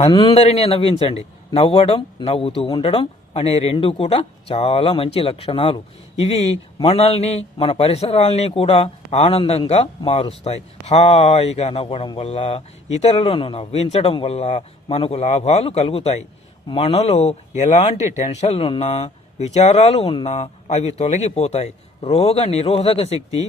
అందరినీ నవ్వించండి. నవ్వడం నవ్వుతూ ఉండడం అనే రెండు కూడా చాలా మంచి లక్షణాలు. ఇవి మనల్ని మన పరిసరాల్ని కూడా ఆనందంగా మారుస్తాయి. హాయిగా నవ్వడం వల్ల ఇతరులను నవ్వించడం వల్ల మనకు లాభాలు కలుగుతాయి. మనలో ఎలాంటి టెన్షన్లున్నా విచారాలు ఉన్నా అవి తొలగిపోతాయి. రోగ నిరోధక శక్తి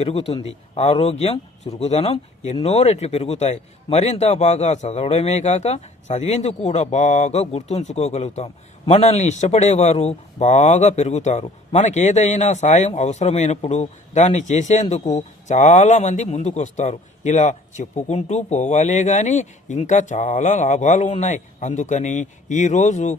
పెరుగుతుంది. ఆరోగ్యం చురుకుదనం ఎన్నో రెట్లు పెరుగుతాయి. మరింత బాగా చదవడమే కాక చదివేందుకు కూడా బాగా గుర్తుంచుకోగలుగుతాం. మనల్ని ఇష్టపడేవారు బాగా పెరుగుతారు. మనకేదైనా సాయం అవసరమైనప్పుడు దాన్ని చేసేందుకు చాలామంది ముందుకొస్తారు. ఇలా చెప్పుకుంటూ పోవాలే కానీ ఇంకా చాలా లాభాలు ఉన్నాయి. అందుకని ఈరోజు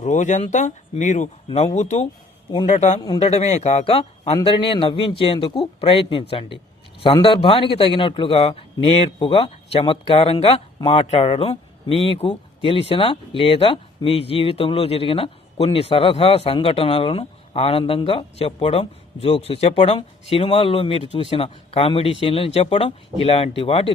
రోజంతా మీరు నవ్వుతూ ఉండట ఉండటమే కాక అందరినీ నవ్వించేందుకు ప్రయత్నించండి. సందర్భానికి తగినట్లుగా నేర్పుగా చమత్కారంగా మాట్లాడడం మీకు తెలిసిన లేదా మీ జీవితంలో జరిగిన కొన్ని సరదా సంఘటనలను ఆనందంగా చెప్పడం జోక్స్ చెప్పడం సినిమాల్లో మీరు చూసిన కామెడీ సీన్లను చెప్పడం ఇలాంటి వాటి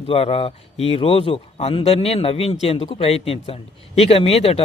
ద్వారా ఈరోజు అందరినీ నవ్వించేందుకు ప్రయత్నించండి. ఇక మీదట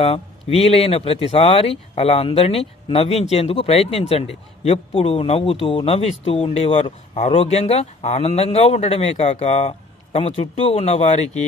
వీలైన ప్రతిసారి అలా అందరినీ నవ్వించేందుకు ప్రయత్నించండి. ఎప్పుడు నవ్వుతూ నవ్విస్తూ ఉండేవారు. ఆరోగ్యంగా ఆనందంగా ఉండడమే కాక తమ చుట్టూ ఉన్న వారికి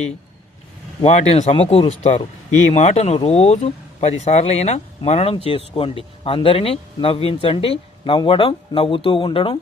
వాటిని సమకూరుస్తారు. ఈ మాటను రోజు పదిసార్లైనా మననం చేసుకోండి. అందరినీ నవ్వించండి. నవ్వడం నవ్వుతూ ఉండడం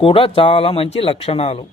కూడా చాలా మంచి లక్షణాలు.